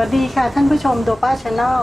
สวัสดีค่ะท่านผู้ชมโดป้าชาแนล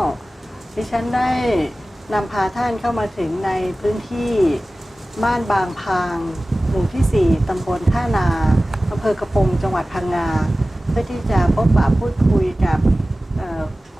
ดิฉันได้นำพาท่านเข้ามาถึงในพื้นที่บ้านบางพาง หมู่ที่ 4 ตำบลท่านาอำเภอกระปงจังหวัดพังงา เพื่อที่จะพบปะพูดคุยกับ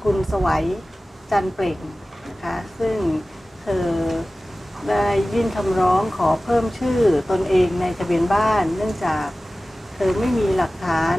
คุณสวัยจันเปล่งนะคะ ซึ่งเธอได้ยื่นคำร้องขอเพิ่มชื่อตนเองในทะเบียนบ้าน เนื่องจากเธอไม่มีหลักฐาน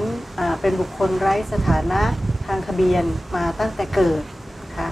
เป็นบุคคลไร้สถานะ ทางทะเบียนมาตั้งแต่เกิดนะคะ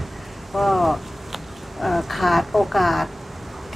ก็ขาดโอกาส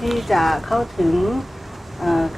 ที่จะเข้าถึง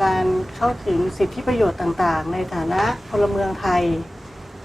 การเข้าถึงสิทธิประโยชน์ต่างๆ ในฐานะพลเมืองไทย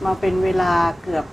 มาเป็นเวลาเกือบ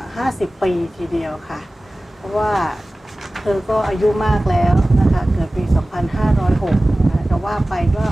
50 ปีทีเดียวค่ะ เพราะว่าเธอก็อายุมากแล้วนะคะเกิดปี 2506 จะว่าไปก็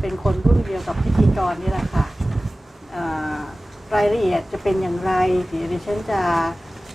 เป็นคนรุ่นเดียวกับพิธีกรนี่แหละค่ะ รายละเอียดจะเป็นอย่างไรเดี๋ยวดิฉันจะ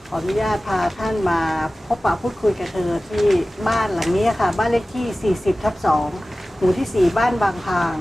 ขออนุญาตพาท่านมาพบปะพูดคุยกับเธอที่บ้านหลังนี้ค่ะ บ้านเลขที่ 40 ทับ 2 หมู่ที่ 4 บ้านบางพาง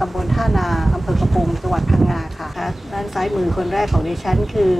ตำบลท่านาอำเภอกระโปงจังหวัดพังงาค่ะด้านซ้ายมือคนแรกของดิฉันคือ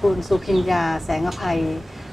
คุณสุพิญญาแสงอภัย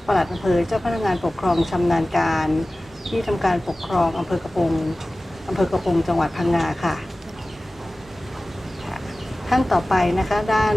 ปลัดอำเภอเจ้าพนักงานปกครองชำนาญการ ที่ทำการปกครองอำเภอกระโปงอำเภอกระโปงจังหวัดพังงาค่ะ ท่านต่อไปนะคะ ด้าน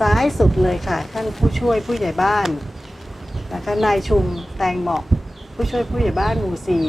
ซ้ายสุดเลยค่ะ ท่านผู้ช่วยผู้ใหญ่บ้านนะคะนายชุมแตงเหมาะผู้ช่วยผู้ใหญ่บ้านหมู่สี่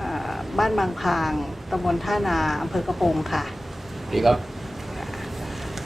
อ่าบ้านบางพางตำบลท่านาอำเภอกระโปรงค่ะดีครับ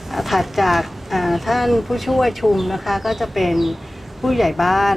อ่าถัดจากอ่าท่านผู้ช่วยชุมนะคะก็จะเป็นผู้ใหญ่บ้าน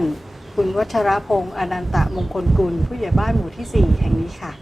คุณวัชรพงศ์อนันตะมงคลกุล ผู้ใหญ่บ้านหมู่ที่สี่แห่งนี้ค่ะ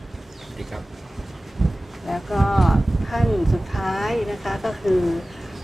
ดีครับ แล้วก็ ท่านสุดท้ายนะคะก็คือ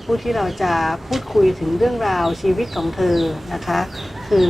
ผู้ที่เราจะพูดคุยถึงเรื่องราวชีวิตของเธอนะคะ คือ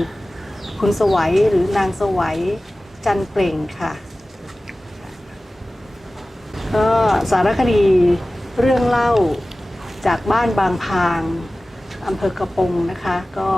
คุณสวัยหรือนางสวัยจันเปล่งค่ะก็สารคดีเรื่องเล่าจากบ้านบางพางอำเภอกระปงนะคะ ก็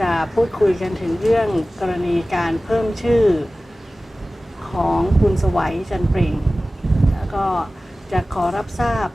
จะพูดคุยกันถึงเรื่องกรณีการเพิ่มชื่อของคุณสวัยจันเปล่ง แล้วก็ จะขอรับทราบ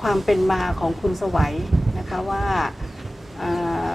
ความเป็นมาของคุณสวัยนะคะว่าอ่า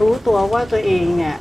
รู้ตัวว่าตัวเองเนี่ย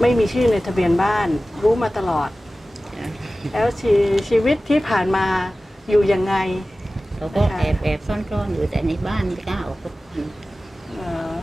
ไม่มีชื่อในทะเบียนบ้าน รู้มาตลอด แล้วชีชีวิตที่ผ่านมาอยู่ยังไงเขาก็แอบแอบซ่อนๆอยู่แต่ในบ้านไม่กล้าออกทุกวันเอ่อ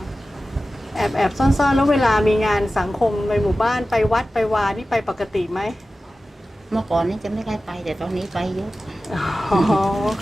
แอบแอบซ่อนๆ แล้วเวลามีงานสังคมในหมู่บ้านไปวัดไปวานี่ไปปกติไหม เมื่อก่อนนี่จะไม่ได้ไป แต่ตอนนี้ไปเยอะอ๋อ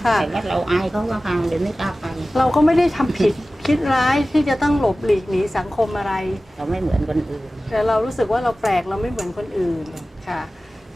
ค่ะ แต่ว่าเราอายเขาว่าพางเดี๋ยวไม่กล้าไป เราก็ไม่ได้ทำผิด คิดร้ายที่จะต้องหลบหลีกหนีสังคมอะไร เราไม่เหมือนคนอื่น แต่เรารู้สึกว่าเราแปลกเราไม่เหมือนคนอื่นค่ะ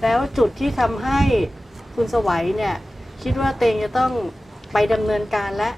แล้วจุดที่ทำให้คุณสวัยเนี่ย คิดว่าเตงจะต้องไปดำเนินการและ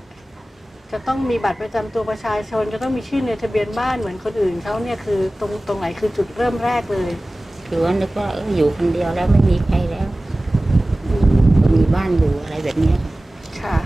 จะต้องมีบัตรประจำตัวประชาชน จะต้องมีชื่อในทะเบียนบ้านเหมือนคนอื่นเขาเนี่ยคือตรงตรงไหนคือจุดเริ่มแรกเลย คือว่านึกว่าเอออยู่คนเดียวแล้วไม่มีใครแล้วก็มีบ้านอยู่อะไรแบบเนี้ยค่ะ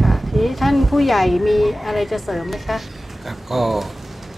ค่ะทีนี้ท่านผู้ใหญ่มีอะไรจะเสริมไหมคะครับก็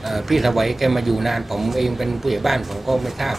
เอ่อพี่สวัยแกมาอยู่นาน ผมเองเป็นผู้ใหญ่บ้านผมก็ไม่ทราบ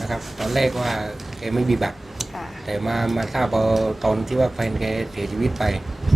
นะครับ ตอนแรกว่าแกไม่มีบัตร ค่ะแต่มามาทราบพอตอนที่ว่าแฟนแกเสียชีวิตไป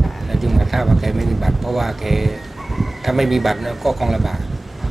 ค่ะแล้วจึงมาทราบว่าแกไม่มีบัตร เพราะว่าแกถ้าไม่มีบัตรเนี่ยก็คงลำบาก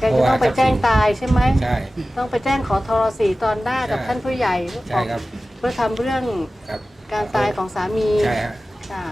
แกจะต้องไปแจ้งตายใช่ไหมใช่ ต้องไปแจ้งขอทรสีตอนหน้ากับใช่ ท่านผู้ใหญ่ใช่ครับเพื่อทำเรื่องครับการตายของสามีใช่ฮะค่ะ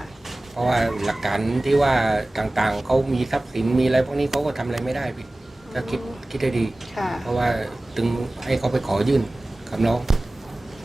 เพราะว่าหลักการที่ว่าต่างๆเขามีทรัพย์สินมีอะไรพวกนี้เขาก็ทำอะไรไม่ได้พี่ถ้าคิดคิดให้ดี ค่ะ เพราะว่าถึงให้เขาไปขอยื่นคำร้อง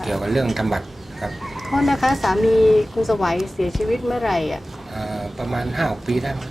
เกี่ยวกับเรื่องทำบัตรครับโทษนะคะสามีคุณสวัยเสียชีวิตเมื่อไหร่อะอ่าประมาณห้าปีได้ไหม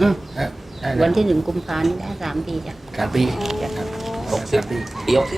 อืม ฮะได้ วันนะที่หนึ่งกุมภานี่ได้สามปีจ้ะสามปีอ๋อครับหกสิบสามปีเดี๋ยวสิ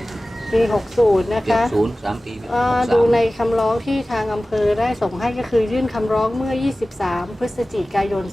ปีหกศูนย์นะเดี๋ยวคะศูนย์สามปีเอ่อหกสามดูในคำร้องที่ทางอำเภอได้ส่งให้ก็คือยื่นคำร้องเมื่อ 23 พฤศจิกายน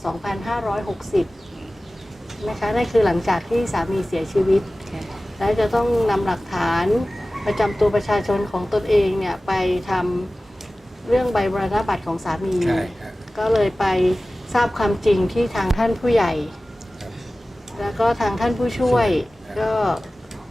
2560 นะคะนั่นคือหลังจากที่สามีเสียชีวิตแล้วจะต้องนำหลักฐานประจำตัวประชาชนของตนเองเนี่ย ไปทำเรื่องใบมรณบัตรของสามี ใช่ฮะก็เลยไปทราบความจริงที่ทางท่านผู้ใหญ่ครับ แล้วก็ทางท่านผู้ช่วยครับก็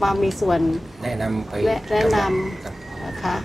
มามีส่วนแนะนำไปและแนะนครับนะคะ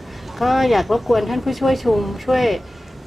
ก็อยากรบกวนท่านผู้ช่วยชุมช่วย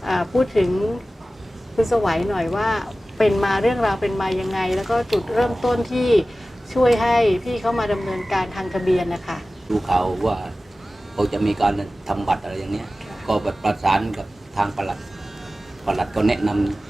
อ่าพูดถึงคุณสวัยหน่อยว่าเป็นมาเรื่องราวเป็นมายังไง แล้วก็จุดเริ่มต้นที่ช่วยให้พี่เขามาดำเนินการทางทะเบียนนะคะดูข่าวว่าเขาจะมีการทำบัตรอะไรอย่างเนี้ย ก็แบบประสานกับทางปลัดปลัดก็แนะนำแนะน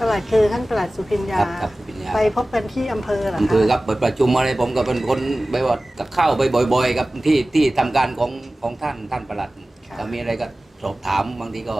ำครับปลัดคือท่านปลัดสุพิญญา ครับครับสุพิญญา ไปพบกันที่อำเภอเหรออำเภอคะครับเปิดประชุมอะไรผมก็เป็นคนไปว่ากับข้าวไปบ่อยๆครับที่ที่ทำการของของท่านท่านปลัดถ้ามีอะไรก็สอบถามบางทีก็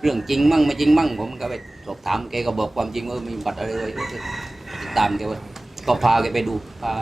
เรื่องจริงมั่งไม่จริงมั่ง ผมก็ไปสอบถามแกก็บอกความจริงว่ามีบัตรอะไรไว้ติดตามแกว่าก็พาแกไปดูพา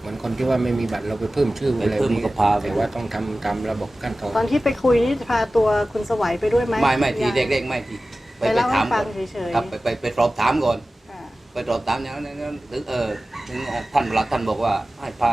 เหมือนคนที่ว่าไม่มีบัตรเราไปเพิ่มชื่อไปอะไรเพิ่มนี้ก็พาไป แต่ว่าต้องทำตามระบบขั้นตอนตอนที่ไปคุยนี่พาตัวคุณสวัยไปด้วยไหมไม่ไม่ทีเด็กๆไม่ที ไปเล่าให้ถามฟัก่งอนเฉยครับไปไปไปสอบถามก่อนๆค่ะไปสอบถามอย่างนั้นอย่างนั้นถึงเออถึงท่านปลัดท่านบอกว่าให้พา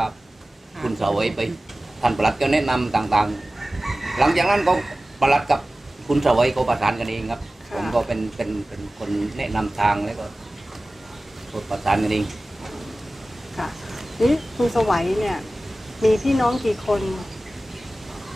คุณสวัยไปท่านปลัดก็แนะนำต่างๆ หลังจากนั้นก็ปลัดกับคุณสวัยก็ประสานกันเองครับค่ะผมก็เป็นเป็นเป็นคนแนะนำทางแล้วก็กดประสานกันเองค่ะนี่คุณสวัยเนี่ย มีพี่น้องกี่คน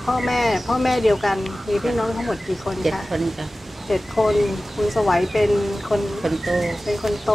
พ่อแม่ พ่อแม่เดียวกัน มีพี่น้องทั้งหมดกี่คนเจ็ดคะคนจ้ะ เจ็ดคน คุณสวัยเป็นคนคนโตเป็นคนโต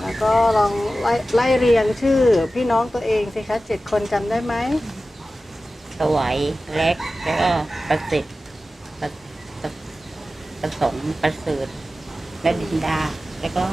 แล้วก็ลองไล่ไล่เรียงชื่อพี่น้องตัวเองสิคะเจ็ดคนจำได้ไหมสวัยเล็กแล้วก็ประสิทธิ์ประประประสงค์ประเสริฐและดินดา แล้วก็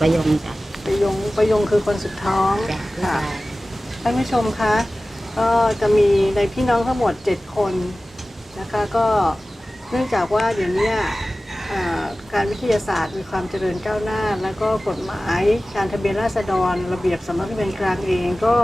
ประยงจ้ะประยงประยงคือคนสุดท้องจ้ะผู้ค่ะ ชายท่านผู้ชมคะ ก็จะมีในพี่น้องทั้งหมด 7 คนนะคะ ก็ เนื่องจากว่าเดี๋ยวนี้การวิทยาศาสตร์มีความเจริญก้าวหน้า แล้วก็กฎหมายการทะเบียนราษฎร ระเบียบสำนักทะเบียนกลางเองก็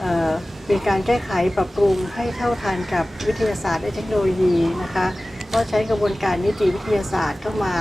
เอ่อมีการแก้ไขปรับปรุงให้เท่าทันกับวิทยาศาสตร์และเทคโนโลยีนะคะก็ใช้กระบวนการนิติวิทยาศาสตร์เข้ามา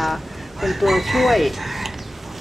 เป็นตัวช่วย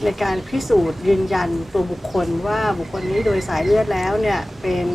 ในการพิสูจน์ยืนยันตัวบุคคลว่าบุคคลนี้โดยสายเลือดแล้วเนี่ยเป็น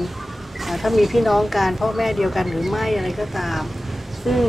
ถ้ามีพี่น้องกันพ่อแม่เดียวกันหรือไม่อะไรก็ตาม ซึ่ง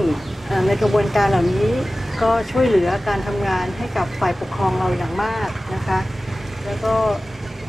ในกระบวนการเหล่านี้ก็ช่วยเหลือการทำงานให้กับฝ่ายปกครองเราอย่างมากนะคะ แล้วก็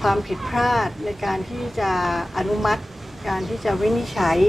ความผิดพลาดในการที่จะอนุมัติ การที่จะวินิจฉัย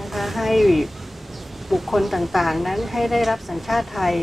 นะคะให้บุคคลต่างๆ นั้นให้ได้รับสัญชาติไทย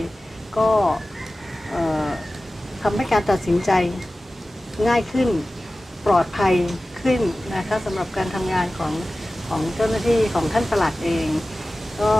ก็ทำให้การตัดสินใจง่ายขึ้นปลอดภัยขึ้นนะคะสำหรับการทำงานของของเจ้าหน้าที่ของท่านประหลัดเอง ก็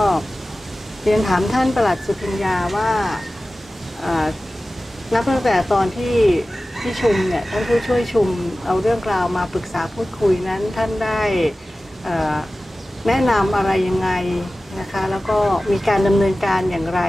เรียนถามท่านประหลัดสุพิญญาว่านับตั้งแต่ตอนที่ที่ชุมเนี่ยท่านผู้ช่วยชุมเอาเรื่องราวมาปรึกษาพูดคุยนั้นท่านได้แนะนำอะไรยังไงนะคะ แล้วก็มีการดำเนินการอย่างไร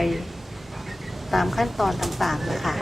ตามขั้นตอนต่างๆนะคะ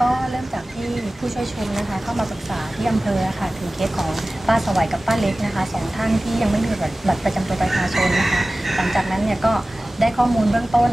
ก็เริ่มจากที่ผู้ช่วยชุมนะคะ เข้ามาปรึกษาที่อำเภอค่ะถึงเคสของป้าสวัยกับป้าเล็กนะคะสองท่านที่ยังไม่มีบัตรบัตรประจำตัวประชาชนนะคะ หลังจากนั้นเนี่ยก็ ได้ข้อมูลเบื้องต้น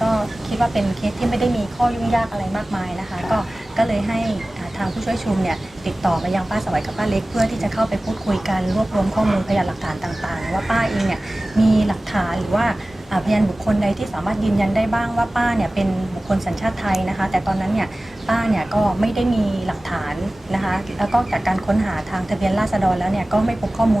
ก็คิดว่าเป็นเคสที่ไม่ได้มีข้อยุ่งยากอะไรมากมายนะคะ ก็ก็เลยให้อ่าทางผู้ช่วยชุมเนี่ยติดต่อมายังป้าสวัยกับป้าเล็ก เพื่อที่จะเข้าไปพูดคุยกันรวบรวมข้อมูลพยานหลักฐานต่างๆ ว่าป้าเองเนี่ยมีหลักฐานหรือว่าอ่าพยานบุคคลใดที่สามารถยืนยันได้บ้างว่าป้าเนี่ยเป็นบุคคลสัญชาติไทยนะคะ แต่ตอนนั้นเนี่ยป้าเนี่ยก็ไม่ได้มีหลักฐานนะคะ แล้วก็จากการค้นหาทางทะเบียนราษฎรแล้วเนี่ยก็ไม่พบข้อมู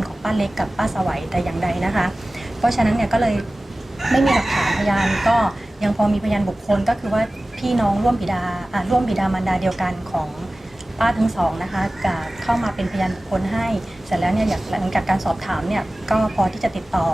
ลของป้าเล็กกับป้าสวัยแต่อย่างใดนะคะ เพราะฉะนั้นเนี่ยก็เลย ไม่มีหลักฐานพยานก็ยังพอมีพยานบุคคลก็คือว่าพี่น้องร่วมบิดาอ่าร่วมบิดามารดาเดียวกันของป้าทั้งสองนะคะกาเข้ามาเป็นพยานบุคคลให้ เสร็จแล้วเนี่ยอยางหลังจากการสอบถามเนี่ยก็พอที่จะติดต่อ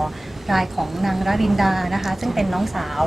รายของนางรารินดานะคะ ซึ่งเป็นน้องสาว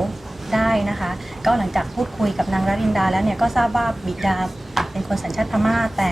ได้นะคะ ก็หลังจากพูดคุยกับนางรารินดาแล้วเนี่ยก็ทราบว่าบิดาเป็นคนสัญชาติพม่า แต่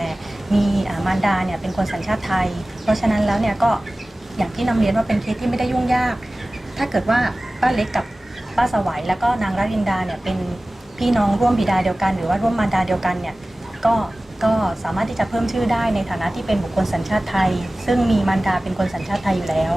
มีอ่ามารดาเนี่ยเป็นคนสัญชาติไทย เพราะฉะนั้นแล้วเนี่ยก็อย่างที่นำเรียนว่าเป็นเคสที่ไม่ได้ยุ่งยาก ถ้าเกิดว่าป้าเล็กกับป้าสวัยแล้วก็นางรรินดาเนี่ยเป็นพี่น้องร่วมบิดาเดียวกัน หรือว่าร่วมมารดาเดียวกันเนี่ยก็ก็สามารถที่จะเพิ่มชื่อได้ในฐานะที่เป็นบุคคลสัญชาติไทย ซึ่งมีมารดาเป็นคนสัญชาติไทยอยู่แล้ว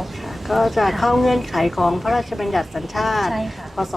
ก็จะเข้าเงื่อนไขของพระราชบัญญัติสัญชาติ ใช่ค่ะ พศ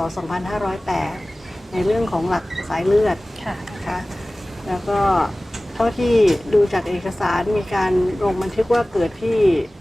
2508 ในเรื่องของหลักสายเลือดค่ะ นะคะแล้วก็เท่าที่ดูจากเอกสารมีการลงบันทึกว่าเกิดที่อ่า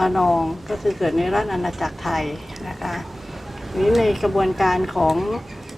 ระนองก็คือเกิดในราชอาณาจักรไทยนะคะนี้ในกระบวนการของ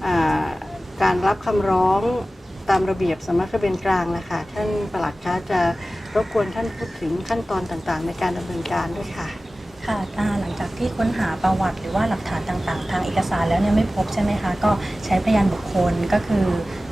อาการรับคำร้องตามระเบียบสำนักทะเบียนกลางนะคะท่านประหลัดคะจะรบกวนท่านพูดถึงขั้นตอนต่างๆ ในการดำเนินการด้วยค่ะค่ะอ่าหลังจากที่ค้นหาประวัติหรือว่าหลักฐานต่างๆ ทางเอกสารแล้วเนี่ยไม่พบใช่ไหมคะ ก็ใช้พยานบุคคลก็คือ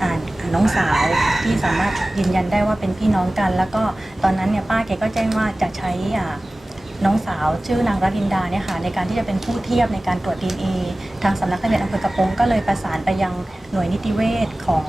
อ่าอ่าน้องสาวที่สามารถยืนยันได้ว่าเป็นพี่น้องกัน แล้วก็ตอนนั้นเนี่ยป้าแกก็แจ้งว่าจะใช้อ่า น้องสาวชื่อนางรัตินดาเนี่ยค่ะในการที่จะเป็นผู้เทียบในการตรวจ DNA ทางสำนักทะเบียนอำเภอกระโปรงก็เลยประสานไปยังหน่วยนิติเวชของ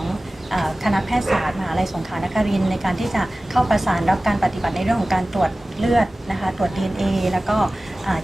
คณะแพทยศาสตร์มหาลัยสงขลานครินในการที่จะเข้าประสานรับการปฏิบัติในเรื่องของการตรวจเลือดนะคะตรวจ DNA แล้วก็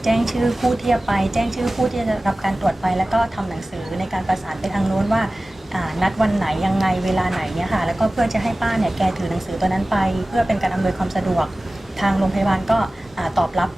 แจ้งชื่อผู้เทียบไป แจ้งชื่อผู้ที่จะรับการตรวจไป แล้วก็ทำหนังสือในการประสานไปทางโน้นว่านัดวันไหนยังไงเวลาไหนเนี่ยค่ะแล้วก็เพื่อจะให้ป้าเนี่ยแกถือหนังสือตัวนั้นไป เพื่อเป็นการอำนวยความสะดวก ทางโรงพยาบาลก็ตอบรับ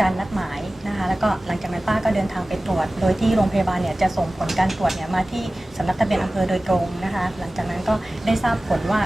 การนัดหมายนะคะ แล้วก็หลังจากนั้นป้าก็เดินทางไปตรวจ โดยที่โรงพยาบาลเนี่ยจะส่งผลการตรวจเนี่ยมาที่สำนักทะเบียนอำเภอโดยตรงนะคะ หลังจากนั้นก็ได้ทราบผลว่า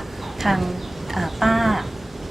ทางป้า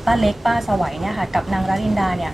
ป้าเล็กป้าสวัยเนี่ยค่ะกับนางรารินดาเนี่ย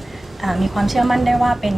มีความเชื่อมั่นได้ว่าเป็น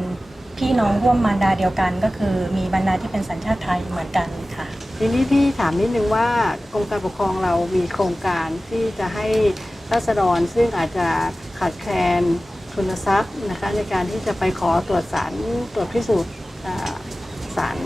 พี่น้องร่วมมารดาเดียวกัน ก็คือมีบรรดาที่เป็นสัญชาติไทยเหมือนกันค่ะ ทีนี้พี่ถามนิดนึงว่ากรมการปกครองเรามีโครงการที่จะให้ ราษฎรซึ่งอาจจะขาดแคลนทุนทรัพย์นะคะในการที่จะไปขอตรวจสารตรวจพิสูจน์สาร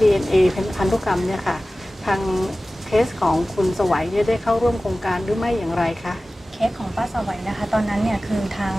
DNA พันธุกรรมเนี่ยค่ะ ทางเคสของคุณสวัยเนี่ยได้เข้าร่วมโครงการหรือไม่อย่างไรคะเคสของป้าสวัยนะคะ ตอนนั้นเนี่ยคือทาง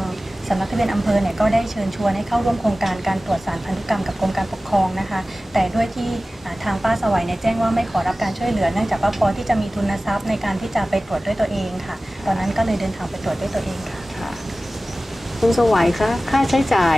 สำนักทะเบียนอำเภอเนี่ยก็ได้เชิญชวนให้เข้าร่วมโครงการการตรวจสารพันธุกรรมกับกรมการปกครองนะคะ แต่ด้วยที่อ่าทางป้าสวัยเนี่ยแจ้งว่าไม่ขอรับการช่วยเหลือเนื่องจากว่าพอที่จะมีทุนทรัพย์ในการที่จะไปตรวจด้วยตัวเองค่ะ ตอนนั้นก็เลยเดินทางไปตรวจด้วยตัวเองค่ะค่ะคุณสวัยคะค่าใช้จ่าย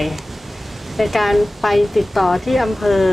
ในการไปติดต่อที่อำเภอ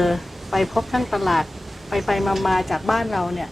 ไปพบท่านประหลัดไปไปมามาจากบ้านเราเนี่ย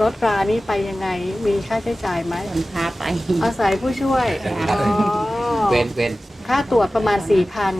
รถรานี้ไปยังไงมีค่าใช้จ่ายไหมคนพาไปอาศัยผู้ช่วยครับอ๋อ เป็นเป็นค่าตรวจประมาณสี่พัน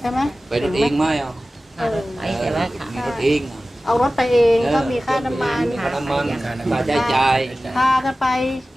ใช่ไหมไปรถเองไหมเอาค่ารถไปแต่ว่าขามีรถเองอะ เอารถไปเองก็มีค่าน้ำมันค่าน้ำมันค่าน้ำมันค่าใช้จ่ายพากันไป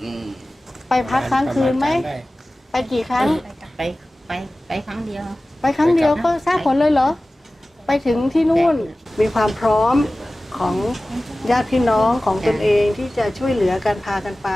อืมไปพักค้างคืนไหมด้ไปกี่ครั้ง ไปไปไปครั้งเดียว ไปครั้งเดียวก็ทราบผลเลยเหรอ ไปถึงที่นู่นมีความพร้อมของญาติพี่น้องของตนเองที่จะช่วยเหลือกันพากันไป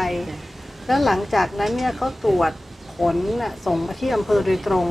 แล้วหลังจากนั้นเนี่ยเขาตรวจ ผลนะส่งมาที่อำเภอโดยตรง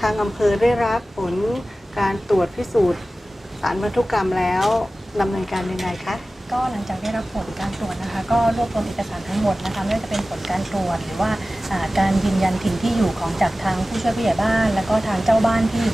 ทางอำเภอได้รับผลการตรวจพิสูจน์สารพันธุกรรมแล้วดำเนินการยังไงคะก็หลังจากได้รับผลการตรวจนะคะ ก็รวบรวมเอกสารทั้งหมดนะคะไม่ว่าจะเป็นผลการตรวจหรือว่าการยืนยันถิ่นที่อยู่ของจากทางผู้ช่วยผู้ใหญ่บ้าน แล้วก็ทางเจ้าบ้านที่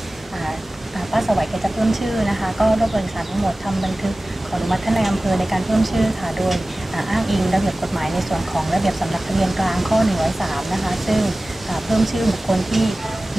ป้าสวัยแกจะเพิ่มชื่อนะคะ ก็รวบรวมเอกสารทั้งหมดทำบันทึก ขออนุมัติท่านในายอำเภอในการเพิ่มชื่อค่ะ โดยอ,อ้างอิงระเบียบกฎหมายในส่วนของระเบียบสำนักทะเบียนกลางข้อ 103 นะคะ ซึ่งเพิ่มชื่อบุคคลที่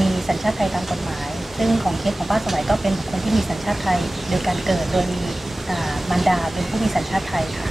มีสัญชาติไทยตามกฎหมาย ซึ่งของเคสของป้าสวัยก็เป็นบุคคลที่มีสัญชาติไทยโดยการเกิดโดยมีอ่ามารดาเป็นผู้มีสัญชาติไทยค่ะ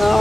ก็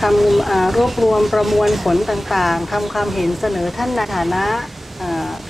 ทำรวบรวมประมวลผลต่างๆทำความเห็นเสนอท่านในฐานะ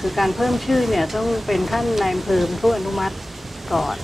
คือการเพิ่มชื่อเนี่ยต้องเป็นท่านนายอำเภอผู้อนุมัติก่อน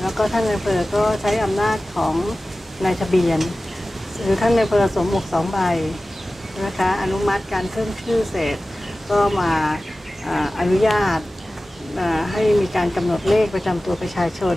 แล้วก็ท่านนายอำเภอก็ใช้อำนาจของนายทะเบียน หรือท่านนายอำเภอสวมหมวกสองใบนะคะอนุมัติการเพิ่มชื่อเสร็จก็มาอ่าอนุญาตอ่าให้มีการกำหนดเลขประจำตัวประชาชน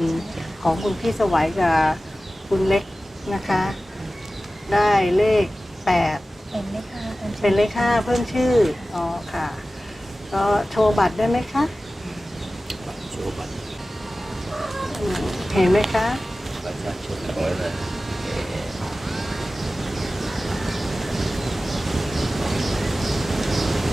ของคุณพี่สวัยกับคุณเล็กนะคะ ได้เลข 8 เป็นเลขห้าเป็นเลข5เพิ่มชื่ออ๋อค่ะ ก็โชว์บัตรได้ไหมคะโชว์บัตรอืม เห็นไหมคะประชาชนเอาไว้เลย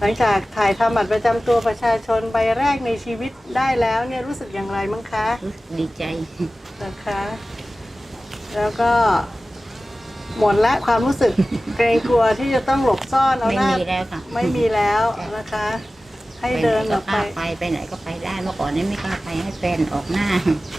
หลังจากถ่ายทำบัตรประจำตัวประชาชนใบแรกในชีวิตได้แล้วเนี่ยรู้สึกอย่างไรมั้งคะรู้สึกดีใจนะคะ แล้วก็หมดละความรู้สึกเกรงกลัวที่จะต้องหลบซ่อนเอาไม่หน้ามีแล้วค่ะไม่มีแล้วนะคะ ให้เดินออกไปไปไหนก็กล้าไป ไปไหนก็ไปได้เมื่อก่อนนี้ไม่กล้าไปให้แฟนออกหน้า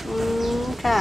อืมค่ะ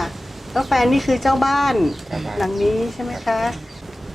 แล้วแฟนนี่คือเจ้าบ้านเจ้าบ้าน หลังนี้ใช่ไหมคะ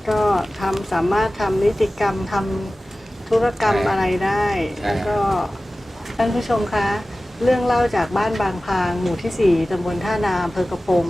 ก็ทำสามารถทำนิติกรรมทำธุรกรรมอะไรได้แล้วก็ท่านผู้ชมคะ เรื่องเล่าจากบ้านบางพางหมู่ที่ 4ตำบลท่านาอำเภอกระโปรง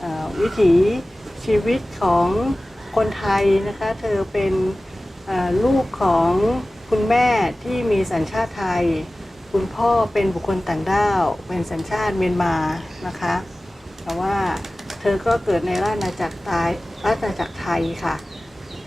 เอ่อวิถีชีวิตของคนไทยนะคะ เธอเป็น เอ่อลูกของ คุณแม่ที่มีสัญชาติไทย คุณพ่อเป็นบุคคลต่างด้าว เป็นสัญชาติเมียนมานะคะ แต่ว่าเธอก็เกิดในราชอาณาจักรไทยราชอาณาจักรไทยค่ะ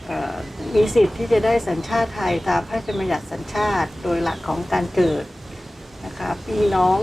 เอ่อมีสิทธิ์ที่จะได้สัญชาติไทยตามพระราชบัญญัติสัญชาติโดยหลักของการเกิดนะคะพี่น้อง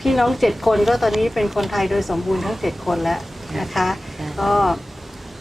พี่น้องเจ็ดคนก็ตอนนี้เป็นคนไทยโดยสมบูรณ์ทั้งเจ็ดคนแล้วนะคะค่ะก็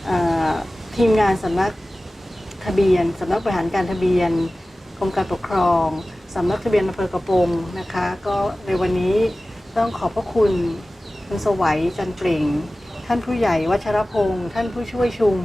เอ่อทีมงานสำนัก ทะเบียนสำนักบริหารการทะเบียนกรมการปกครองสำนักทะเบียนอำเภอกระโปรงนะคะ ก็ในวันนี้ต้องขอบพระคุณคุณสวัยจันเปล่ง ท่านผู้ใหญ่วัชรพงศ์ท่านผู้ช่วยชุม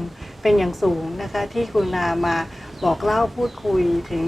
เป็นอย่างสูงนะคะ ที่คุณนามาบอกเล่าพูดคุยถึง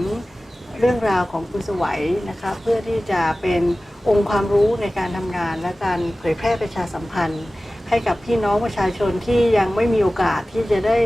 เรื่องราวของคุณสวัยนะคะ เพื่อที่จะเป็นองค์ความรู้ในการทำงานและการเผยแพร่ประชาสัมพันธ์ ให้กับพี่น้องประชาชนที่ยังไม่มีโอกาสที่จะได้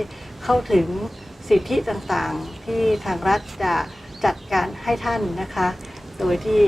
เข้าถึง สิทธิต่างๆ ที่ทางรัฐจะจัดการให้ท่านนะคะ โดยที่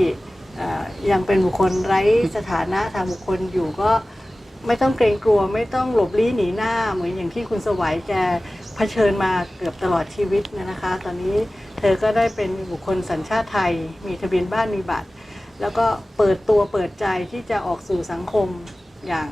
ยังเป็นบุคคลไร้สถานะทางบุคคลอยู่ก็ไม่ต้องเกรงกลัวไม่ต้องหลบลี้หนีหน้า เหมือนอย่างที่คุณสวัยแกเผชิญมาเกือบตลอดชีวิตนะคะ ตอนนี้เธอก็ได้เป็นบุคคลสัญชาติไทย มีทะเบียนบ้านมีบัตร แล้วก็เปิดตัวเปิดใจที่จะออกสู่สังคมอย่าง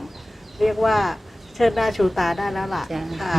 เรียกว่า เชิดหน้าชูตาได้แล้วล่ะจ้ะ ค่ะ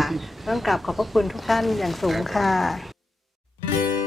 ต้องกลับขอบพระคุณทุกท่านอย่างสูงค่ะ